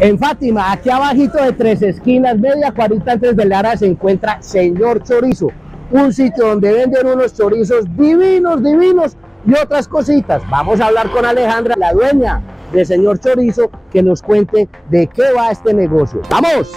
En Fátima, aquí abajito de tres esquinas, media cuarenta antes de Lara, se encuentra Señor Chorizo, un sitio donde venden unos chorizos divinos, divinos y otras cositas. Vamos a hablar con Alejandra, la dueña de Señor Chorizo, que nos cuente de qué va este negocio. ¡Vamos!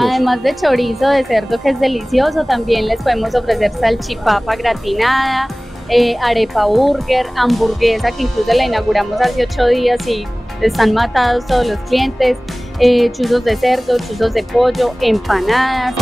Además de chorizo de cerdo que es delicioso, también les podemos ofrecer salchipapa gratinada, eh, arepa burger, hamburguesa que incluso la inauguramos hace ocho días y están matados todos los clientes, eh, chuzos de cerdo, chuzos de pollo, empanadas.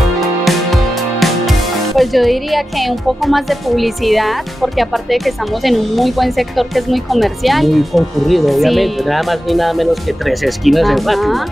Pues yo diría que un poco más de publicidad, porque aparte de que estamos en un muy buen sector que es muy comercial. Muy concurrido, obviamente, nada más ni nada menos que tres esquinas en Fátima.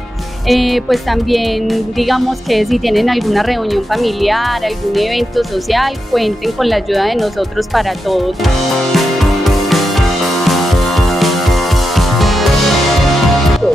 Eh, pues también digamos que si tienen alguna reunión familiar, algún evento social, cuenten con la ayuda de nosotros para todos.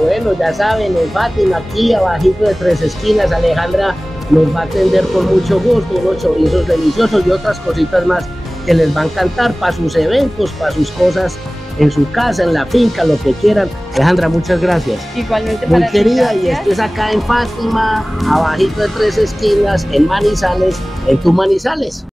Bueno, ya saben, en Fátima, aquí abajito de tres esquinas, Alejandra nos va a atender con mucho gusto, unos chorizos deliciosos y otras cositas más que les va a encantar para sus eventos, para sus cosas en su casa, en la finca, lo que quieran. Alejandra, muchas gracias. Igualmente Muy querida, y esto es acá en Fátima, abajito de tres esquinas, en Manizales, en tu Manizales.